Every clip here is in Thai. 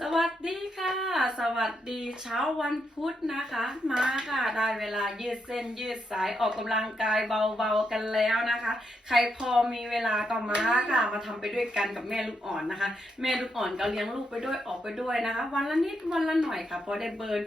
สวัสดีค่ะ สวัสดีเช้าวันพุธนะคะ มาค่ะ ได้เวลายืดเส้นยืดสายออกกำลังกายเบาๆกันแล้วนะคะ ใครพอมีเวลาก็มาค่ะ มาทำไปด้วยกันกับแม่ลูกอ่อนนะคะ แม่ลูกอ่อนก็เลี้ยงลูกไปด้วยออกไปด้วยนะคะ วันละนิดวันละหน่อยค่ะพอได้เบิร์น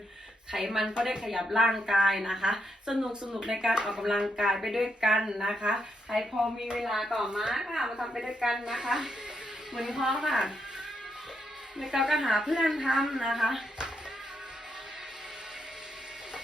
ไขมันก็ได้ขยับร่างกายนะคะ สนุกสนุกในการออกกำลังกายไปด้วยกันนะคะ ใครพอมีเวลาก็มาค่ะ มาทำไปด้วยกันนะคะเหมือนพ่อค่ะ แม่เกาก็หาเพื่อนทำนะคะ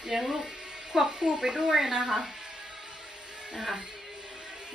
เลี้ยงลูกควบคู่ไปด้วยนะคะนะคะ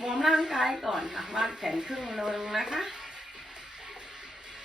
วอร์มร่างกายก่อนค่ะวาดแขนครึ่งลงนะคะ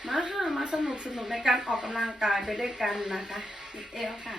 มาค่ะมาสนุกสนุกในการออกกำลังกายไปด้วยกันนะคะอีกเอวค่ะ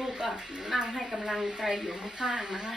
ลูกๆก็นั่งให้กำลังใจอยู่ข้างๆนะคะ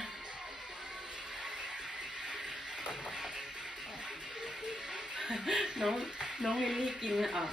น้องน้องลิลลี่กินเอ่อ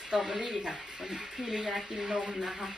สตรอเบอรี่ค่ะพี่ลิยากินนมนะคะ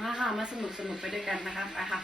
มาค่ะมาสนุกสนุกไปด้วยกันนะคะไปค่ะ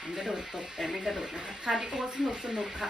ผมกระโดดตกแต่ไม่กระโดดนะคะคาร์ดิโอสนุกสนุกค่ะ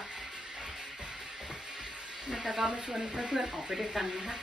แล้วก็มาชวนเพื่อนๆออกไปด้วยกันนะคะ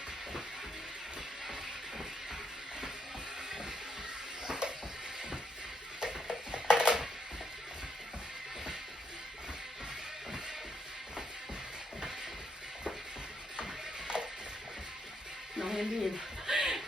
ลลี่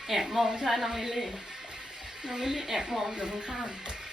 แอบมองใช่ไหมน้องลิลลี่น้องลิลลี่แอบมองอยู่ข้างๆ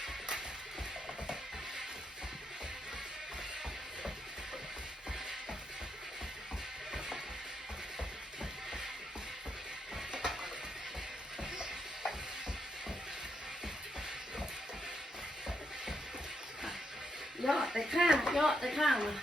ย่อไปข้างย่อไปข้างมา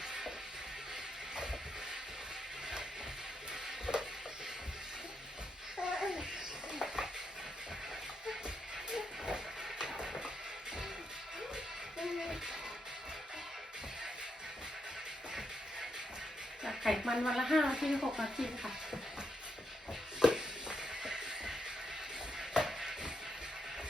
ไขมันวันละห้านาทีหกนาทีค่ะ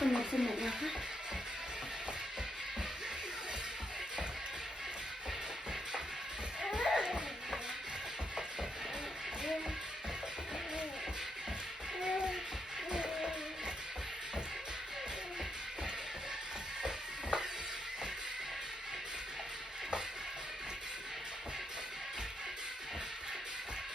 สนุกสนุกนะคะ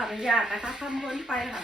ค่ะไม่ยากนะคะทำพ้นไปค่ะ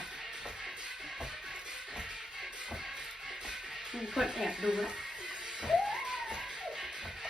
มีคนแอบดูแล้ว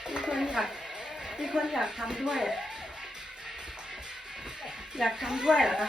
มีคนอยากมีคนอยากทำด้วย อยากทำด้วยเหรอคะ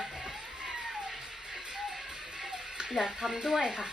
อยากทำด้วยค่ะ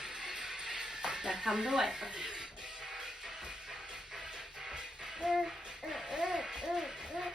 อยากทำด้วยอยาก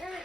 ท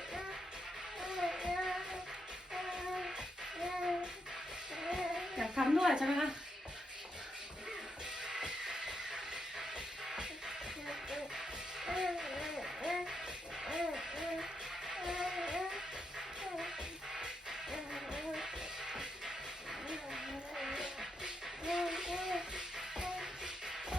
ำด้วยใช่ไหมคะ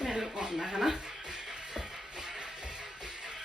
แม่ลูกออนนะคะนะ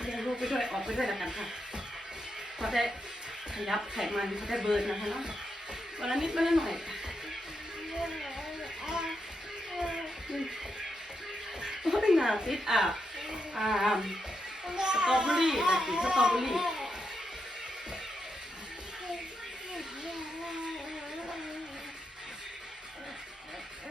เลี้ยงลูกไปด้วยออกไปด้วยแล้วกันค่ะเขาได้ขยับไขมันเขาได้เบิร์นนะคะเนาะ วันละนิดวันละหน่อ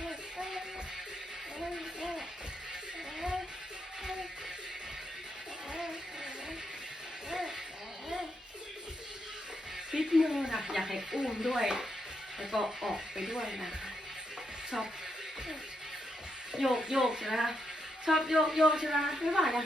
นิดมือนะอยากให้อุ้มด้วย แล้วก็ออกไปด้วยนะคะชอบโยกโยกใช่ไหมคะชอบโยกโยกใช่ไหมบ๊ายบายนะ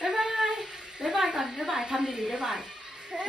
บ๊ายบายบ๊ายบายก่อนบ๊ายบายทำดีๆบ๊ายบาย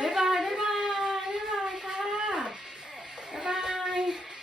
บ๊ายบายบ๊ายบายบ๊ายบายค่ะบ๊ายบาย